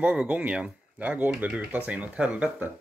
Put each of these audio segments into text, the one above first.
vi igång igen. Det här golvet lutar sig inåt helvete.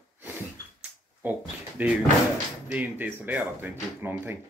Och det är ju inte, det är inte isolerat och inte gjort någonting.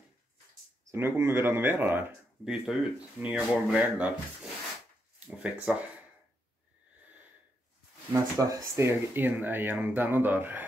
Så nu kommer vi renovera det här. Byta ut nya golvregler och fixa. Nästa steg in är genom denna dörr.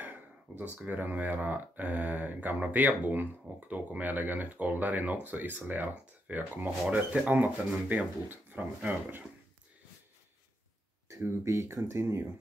Och då ska vi renovera eh, gamla vedbon och då kommer jag lägga nytt golv där inne också isolerat. För jag kommer ha det till annat än en vedbod framöver. To be continue.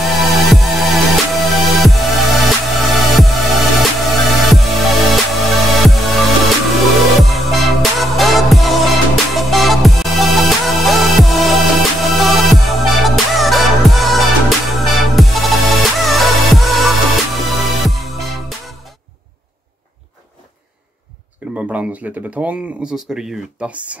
man blandas lite betong och så ska det gjutas.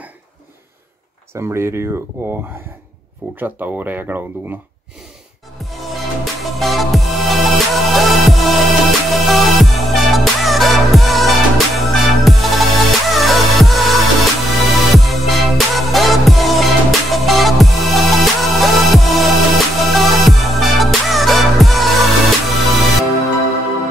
Sen blir det ju att fortsätta att regla och dona.